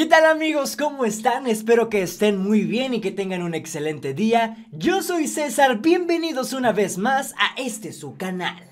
¿Qué tal amigos? ¿Cómo están? Espero que estén muy bien y que tengan un excelente día. Yo soy César, bienvenidos una vez más a este su canal.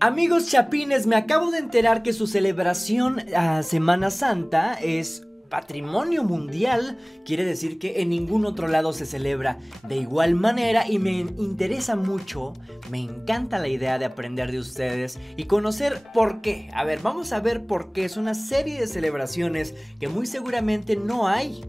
Amigos chapines, me acabo de enterar que su celebración a Semana Santa es patrimonio mundial, quiere decir que en ningún otro lado se celebra de igual manera y me interesa mucho, me encanta la idea de aprender de ustedes y conocer por qué. A ver, vamos a ver por qué es una serie de celebraciones que muy seguramente no hay.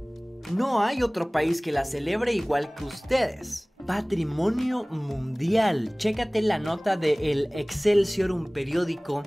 No hay otro país que la celebre igual que ustedes. Patrimonio mundial. Chécate la nota de El Excelsior, un periódico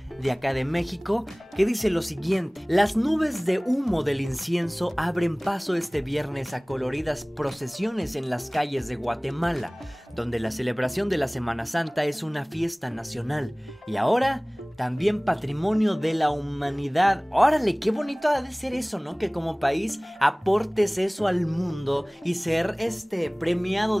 de acá de México, que dice lo siguiente. Las nubes de humo del incienso abren paso este viernes a coloridas procesiones en las calles de Guatemala, donde la celebración de la Semana Santa es una fiesta nacional. Y ahora también patrimonio de la humanidad. Órale, qué bonito ha de ser eso, ¿no? Que como país aportes eso al mundo y ser este premiado,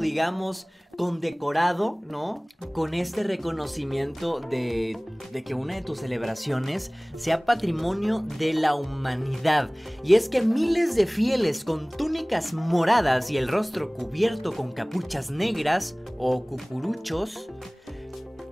digamos, condecorado, ¿no? Con este reconocimiento de, de, que una de tus celebraciones sea patrimonio de la humanidad. Y es que miles de fieles con túnicas moradas y el rostro cubierto con capuchas negras o cucuruchos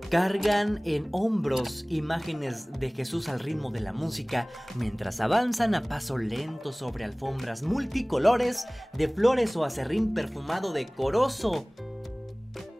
cargan en hombros imágenes de Jesús al ritmo de la música mientras avanzan a paso lento sobre alfombras multicolores de flores o acerrín perfumado decoroso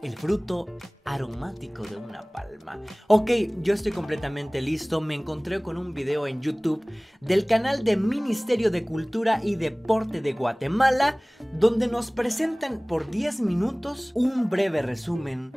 el fruto aromático de una palma. Ok, yo estoy completamente listo. Me encontré con un video en YouTube del canal de Ministerio de Cultura y Deporte de Guatemala, donde nos presentan por 10 minutos un breve resumen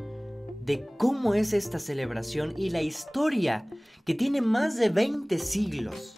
de cómo es esta celebración y la historia que tiene más de 20 siglos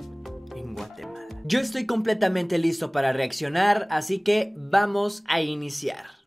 en Guatemala. Yo estoy completamente listo para reaccionar, así que vamos a iniciar.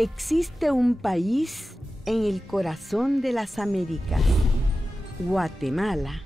Existe un país en el corazón de las Américas, Guatemala,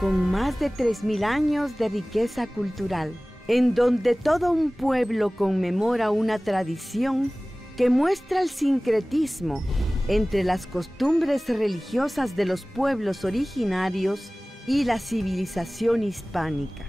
con más de 3.000 años de riqueza cultural, en donde todo un pueblo conmemora una tradición que muestra el sincretismo entre las costumbres religiosas de los pueblos originarios y la civilización hispánica.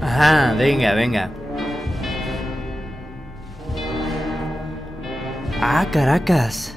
Ajá, venga, venga. Ah, Caracas.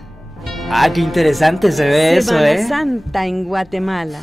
Ah, qué interesante se ve eso, ¿eh? Santa en Guatemala.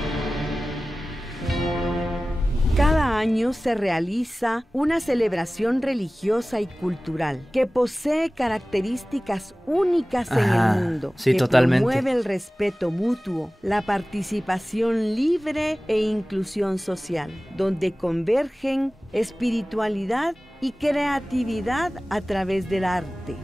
año se realiza una celebración religiosa y cultural que posee características únicas en el mundo. Sí, que totalmente. Promueve el respeto mutuo, la participación libre e inclusión social, donde convergen espiritualidad y creatividad a través del arte.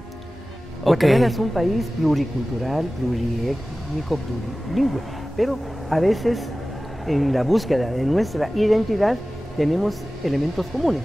Guatemala es un país pluricultural, pluriétnico, plurilingüe, pero a veces en la búsqueda de nuestra identidad tenemos elementos comunes,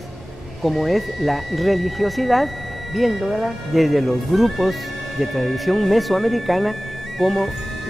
como es la religiosidad, viéndola desde los grupos de tradición mesoamericana como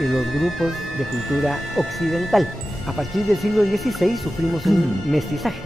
los grupos de cultura occidental. A partir del siglo XVI sufrimos un Mm. mestizaje,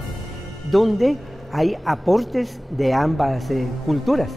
donde hay aportes de ambas eh, culturas,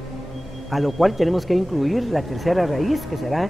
a lo cual tenemos que incluir la tercera raíz, que será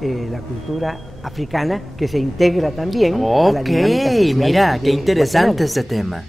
eh, la cultura africana, que se integra también. a la Ok, dinámica social mira, qué interesante este tema.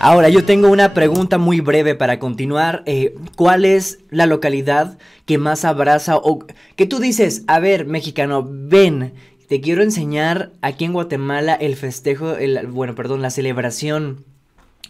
Ahora, yo tengo una pregunta muy breve para continuar. Eh, ¿Cuál es la localidad que más abraza o que tú dices, a ver, mexicano, ven, te quiero enseñar aquí en Guatemala el festejo, el, bueno, perdón, la celebración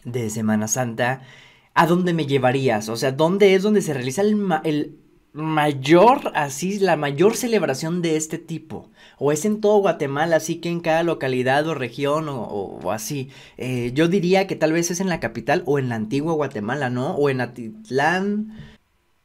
de Semana Santa? ¿A dónde me llevarías? O sea, ¿dónde es donde se realiza el, el mayor, así, la mayor celebración de este tipo? ¿O es en todo Guatemala, así que en cada localidad o región o, así? Eh, yo diría que tal vez es en la capital o en la antigua Guatemala, ¿no? O en Atitlán.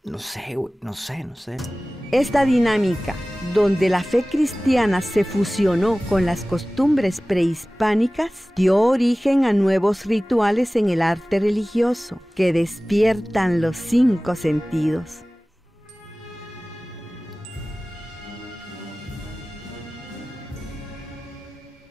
No sé, no sé, no sé. Esta dinámica, donde la fe cristiana se fusionó con las costumbres prehispánicas, dio origen a nuevos rituales en el arte religioso que despiertan los cinco sentidos.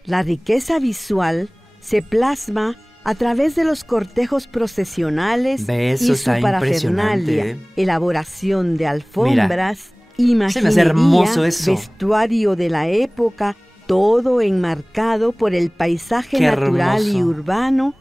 La riqueza visual se plasma A través de los cortejos procesionales y su parafernalia, ¿eh? elaboración de alfombras, imaginería, hermoso vestuario de la época, todo enmarcado por el paisaje natural y urbano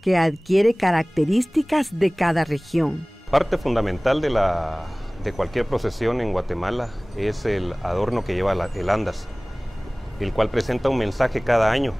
que adquiere características de cada región. Parte fundamental de, la, de cualquier procesión en Guatemala es el adorno que lleva el andas, el cual presenta un mensaje cada año,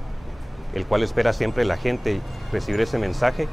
el cual espera siempre la gente recibir ese mensaje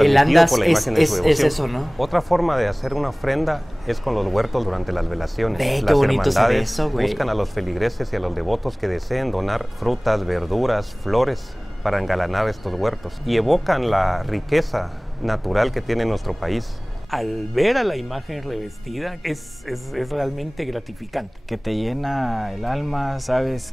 el andas por la imagen es, de su eso, ¿no? Otra forma de hacer una ofrenda es con los huertos durante las velaciones. Ve, las hermandades eso, buscan a los feligreses y a los devotos que deseen donar frutas, verduras, flores para engalanar estos huertos y evocan la riqueza natural que tiene nuestro país. Al ver a la imagen revestida es, es, realmente gratificante. Que te llena el alma, sabes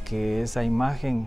que esa imagen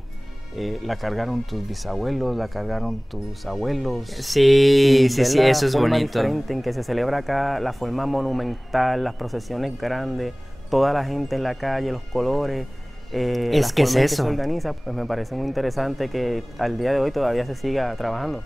eh, la cargaron tus bisabuelos, la cargaron tus abuelos. Sí, sí, sí, eso es bonito. diferente en que se celebra acá la forma monumental, las procesiones grandes, toda la gente en la calle, los colores. Eh, es que es eso. se organiza, pues me parece muy interesante que al día de hoy todavía se siga trabajando.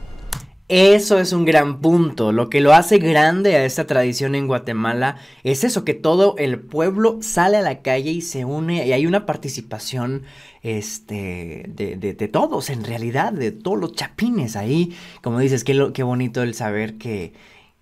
Eso es un gran punto. Lo que lo hace grande a esta tradición en Guatemala es eso, que todo el pueblo sale a la calle y se une y hay una participación este, de, de, todos, en realidad, de todos los chapines ahí. Como dices, qué, qué bonito el saber que,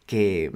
que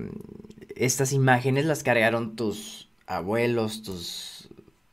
estas imágenes las cargaron tus abuelos, tus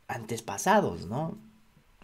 antepasados, ¿no?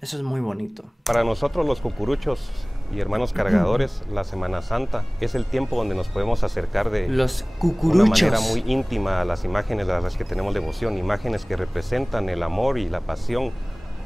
Eso es muy bonito. Para nosotros los cucuruchos y hermanos cargadores, la Semana Santa es el tiempo donde nos podemos acercar de los una manera muy íntima a las imágenes a las que tenemos devoción, imágenes que representan el amor y la pasión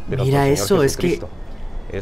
de Mira eso, es que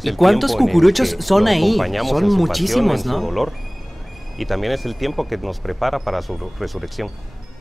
¿Y cuántos cucuruchos son ahí? Son muchísimos, ¿no? dolor, y también es el tiempo que nos prepara para su resurrección.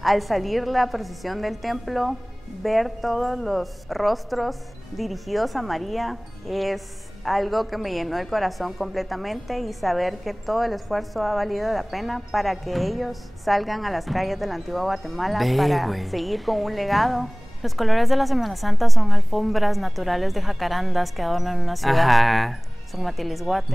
Al salir la procesión del templo, ver todos los rostros dirigidos a María es algo que me llenó el corazón completamente y saber que todo el esfuerzo ha valido la pena para que ellos salgan a las calles de la antigua Guatemala para seguir con un legado. Los colores de la Semana Santa son alfombras naturales de jacarandas que adornan una ciudad. Son matilisguates.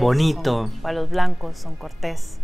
Bonito. Son palos blancos, son cortés.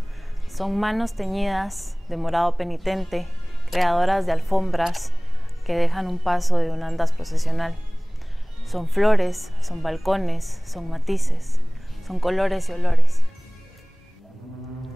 Son manos teñidas de morado penitente, creadoras de alfombras que dejan un paso de un andas procesional. Son flores, son balcones, son matices, son colores y olores.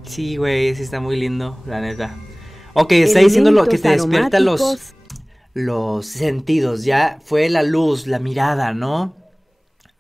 Sí, güey, sí está muy lindo, la neta. Ok, está diciendo lo que te despierta los, los sentidos. Ya fue la luz, la mirada, ¿no?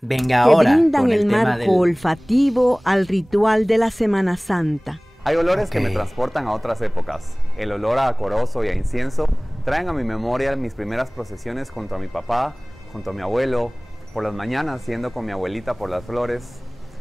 Venga ahora. brindan el, marco olfativo al ritual de la Semana Santa. Hay olores que me transportan a otras épocas. El olor a corozo y a incienso traen a mi memoria mis primeras procesiones junto a mi papá, junto a mi abuelo, por las mañanas yendo con mi abuelita por las flores.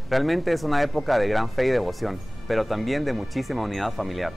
Realmente es una época de gran fe y devoción, pero también de muchísima unidad familiar.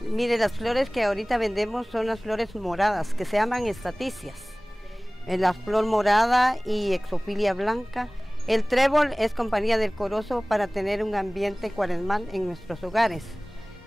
Mire, las flores que ahorita vendemos son las flores moradas, que se llaman estaticias. La flor morada y exofilia blanca el trébol es compañía del corozo para tener un ambiente cuaresmal en nuestros hogares.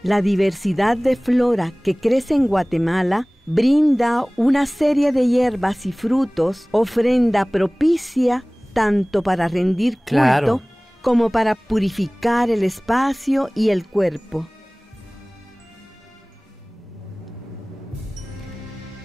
La diversidad de flora que crece en Guatemala brinda una serie de hierbas y frutos, ofrenda propicia tanto para rendir culto como para purificar el espacio y el cuerpo.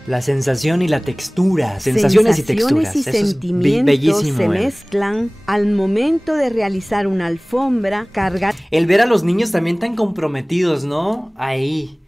La sensación y la textura, sensaciones, y texturas. y sentimientos se ¿eh? mezclan al momento de realizar una alfombra, cargar. El ver a los niños también tan comprometidos, ¿no? Ahí.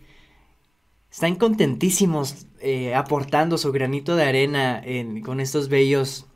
Están contentísimos eh, aportando su granito de arena con estos bellos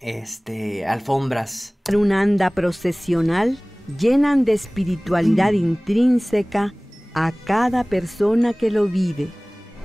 este, alfombras. Una anda procesional llenan de espiritualidad mm. intrínseca a cada persona que lo vive.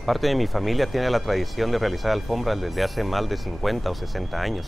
Parte de mi familia tiene la tradición de realizar alfombras desde hace más de 50 o 60 años.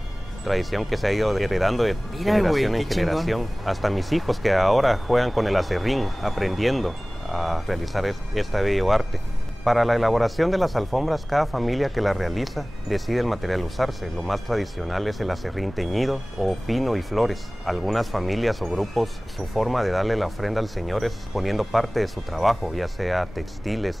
Tradición que se ha ido heredando de generación en generación. Hasta mis hijos que ahora juegan con el acerrín, aprendiendo a realizar este bello arte. Para la elaboración de las alfombras, cada familia que la realiza decide el material usarse. Lo más tradicional es el acerrín teñido o pino y flores. Algunas familias o grupos, su forma de darle la ofrenda al Señor es poniendo parte de su trabajo, ya sea textiles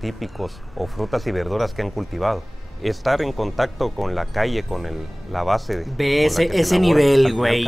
típicos o frutas y verduras que han cultivado. Estar en contacto con la calle, con el, la base de... Ve ese, ese nivel, güey.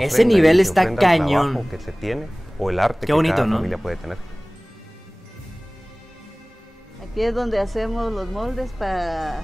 Ese nivel está cañón. que se tiene o el arte que cada familia puede tener. Aquí es donde hacemos los moldes para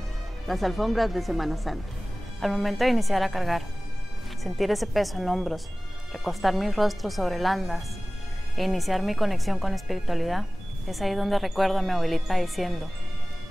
las alfombras de Semana Santa. Al momento de iniciar a cargar, sentir ese peso en hombros, recostar mi rostro sobre landas e iniciar mi conexión con espiritualidad, es ahí donde recuerdo a mi abuelita diciendo,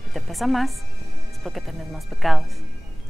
si te pesa más, es porque tenés más pecados.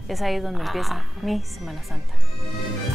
Es ahí donde empieza mi Semana Santa.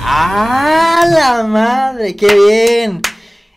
¡Ah, la madre! ¡Qué bien!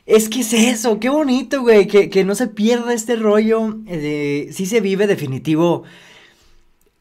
Es que es eso, qué bonito, güey, que, no se pierda este rollo. De, sí se vive definitivo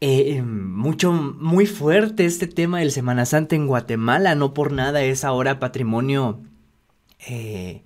eh, mucho, muy fuerte este tema del Semana Santa en Guatemala. No por nada es ahora patrimonio eh,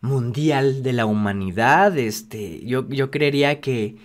mundial de la humanidad. Este, yo, yo creería que,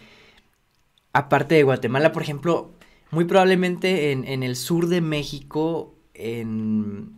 aparte de Guatemala, por ejemplo, muy probablemente en, el sur de México, en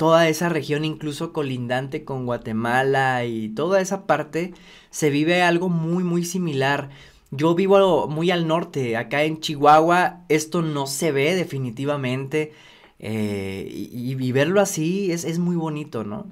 toda esa región, incluso colindante con Guatemala y toda esa parte, se vive algo muy, muy similar. Yo vivo muy al norte, acá en Chihuahua, esto no se ve definitivamente. Eh, y, verlo así es, es, muy bonito, ¿no?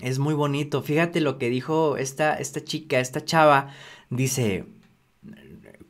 Es muy bonito. Fíjate lo que dijo esta, esta chica, esta chava. Dice,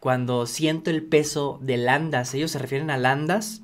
cuando siento el peso de landas, ellos se refieren a landas,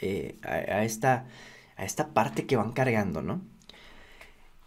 eh, a, esta, a esta parte que van cargando, ¿no?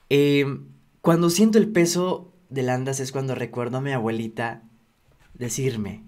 Em, cuando siento el peso de landas es cuando recuerdo a mi abuelita decirme,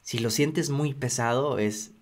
si lo sientes muy pesado es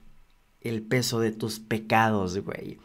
el peso de tus pecados, güey.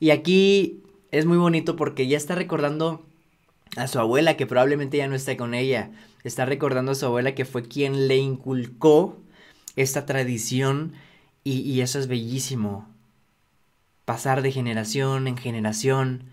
Y aquí es muy bonito porque ya está recordando a su abuela que probablemente ya no está con ella, está recordando a su abuela que fue quien le inculcó esta tradición y, eso es bellísimo. Pasar de generación en generación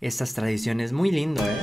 estas tradiciones, muy lindo, ¿eh?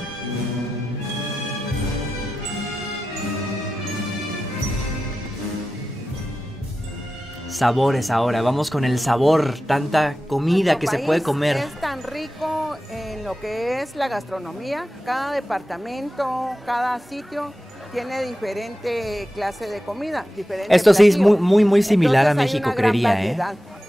sabores ahora. Vamos con el sabor, tanta comida que se puede comer. Es tan rico en lo que es la gastronomía. Cada departamento, cada sitio tiene diferente clase de comida. Esto sí es muy, muy, muy similar a México, creería. ¿eh?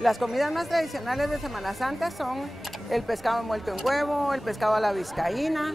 Las comidas más tradicionales de Semana Santa son el pescado envuelto en huevo, el pescado a la vizcaína,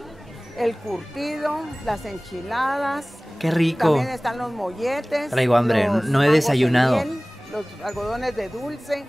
el curtido, las enchiladas. Qué rico. También están los molletes. Traigo hambre, no he desayunado. los algodones de dulce.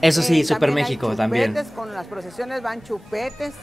Eso sí, eh, Super México también. Con las procesiones van chupetes.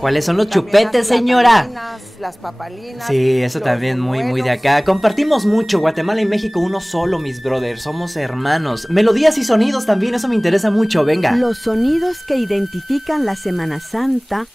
¿Cuáles son los chupetes, señora? Las papalinas. Sí, eso también muy, muy de acá. Compartimos mucho, Guatemala y México, uno solo, mis brothers. Somos hermanos. Melodías y sonidos también, eso me interesa mucho. Venga. Los sonidos que identifican la Semana Santa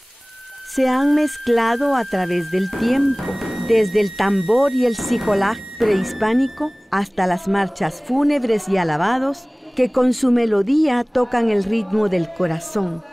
se han mezclado a través del tiempo, desde el tambor y el sijolaj prehispánico hasta las marchas fúnebres y alabados que con su melodía tocan el ritmo del corazón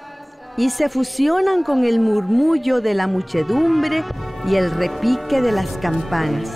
y se fusionan con el murmullo de la muchedumbre y el repique de las campanas.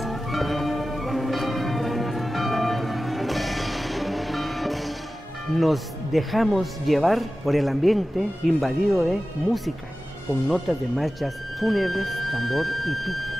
Nos dejamos llevar por el ambiente invadido de música, con notas de marchas fúnebres, tambor y pico.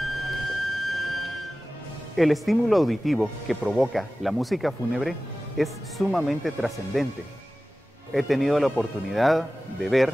El estímulo auditivo que provoca la música fúnebre es sumamente trascendente. He tenido la oportunidad de ver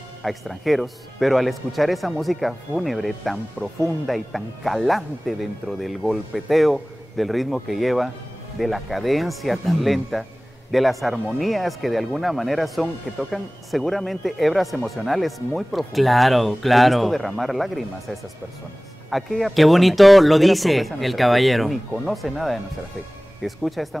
a extranjeros, pero al escuchar esa música fúnebre tan profunda y tan calante dentro del golpeteo, del ritmo que lleva, de la cadencia tan lenta, de las armonías que de alguna manera son, que tocan seguramente hebras emocionales muy profundas. Claro, claro. He visto derramar lágrimas a esas personas. Aquella Qué bonito lo dice el caballero. Ni conoce nada de nuestra fe. Que escucha esta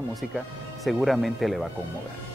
música, seguramente le va a conmover.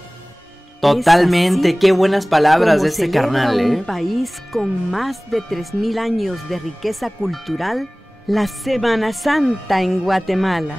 Totalmente, qué buenas palabras de este carnal, ¿eh? un país con más de 3000 años de riqueza cultural, la Semana Santa en Guatemala.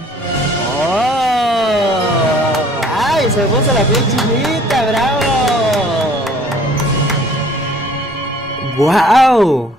¡Oh! ¡Ay, se puso la piel chinita, bravo! ¡Wow!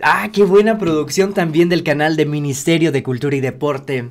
Ah, qué buena producción también del canal de Ministerio de Cultura y Deporte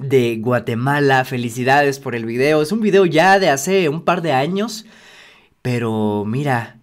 de Guatemala. Felicidades por el video. Es un video ya de hace un par de años. Pero mira.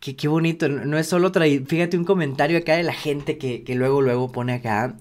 Qué, bonito. No es solo traer. Fíjate un comentario acá de la gente que, que luego, luego pone acá.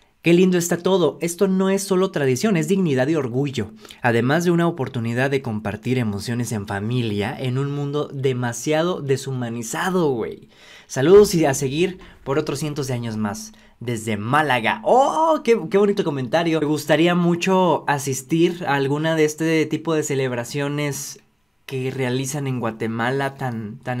Qué lindo está todo. Esto no es solo tradición, es dignidad y orgullo. Además de una oportunidad de compartir emociones en familia en un mundo demasiado deshumanizado, güey. Saludos y a seguir por otros cientos de años más. Desde Málaga. ¡Oh! Qué, qué, bonito comentario! Me gustaría mucho asistir a alguna de este tipo de celebraciones que realizan en Guatemala tan, tan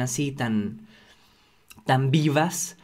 así, tan, tan vivas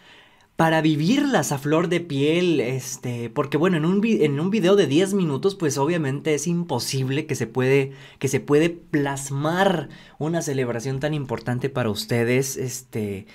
para vivirlas a flor de piel, este, porque bueno, en un, en un video de 10 minutos, pues obviamente es imposible que se puede, que se puede plasmar una celebración tan importante para ustedes, este,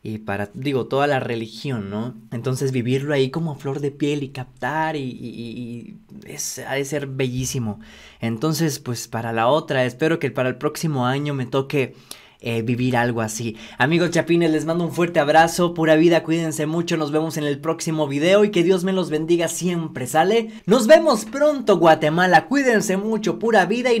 y para, digo, toda la religión, ¿no? Entonces vivirlo ahí como a flor de piel y captar y, es, ha de ser bellísimo. Entonces, pues para la otra, espero que para el próximo año me toque eh, vivir algo así. Amigos chapines, les mando un fuerte abrazo, pura vida, cuídense mucho, nos vemos en el próximo video y que Dios me los bendiga siempre, ¿sale? Nos vemos pronto, Guatemala, cuídense mucho, pura vida y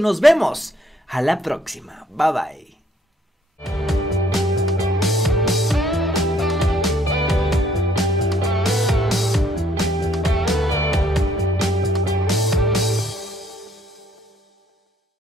nos vemos a la próxima. Bye bye.